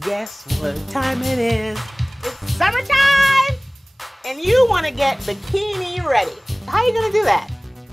Guess what time it is? It's summertime! And you want to get bikini ready. How are you going to do that?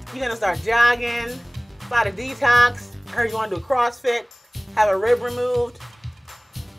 You're going to start jogging, start a detox. I heard you want to do a CrossFit, have a rib removed.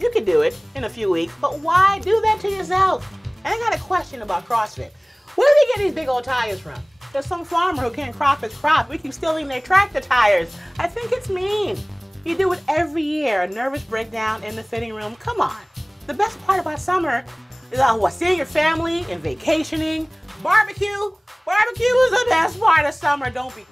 You can do it in a few weeks, but why do that to yourself? And I got a question about CrossFit. Where do they get these big old tires from? There's some farmer who can't crop his crop. We keep stealing their tractor tires. I think it's mean. You do it every year, a nervous breakdown in the fitting room. Come on. The best part about summer is uh, what, seeing your family and vacationing. Barbecue. Barbecue is the best part of summer. Don't be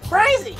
crazy.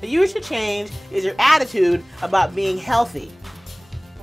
The you should change is your attitude about being healthy.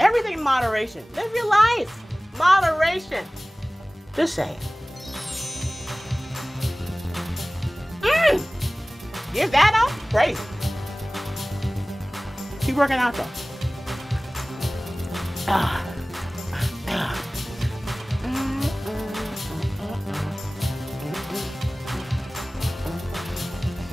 Everything in moderation. Live your life. Moderation. Just saying. Mm. Give that up? Crazy. Keep working out though. Ah.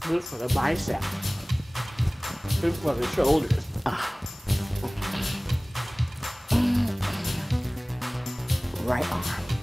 Good for the bicep. Good for the shoulders. Ah. Right arm.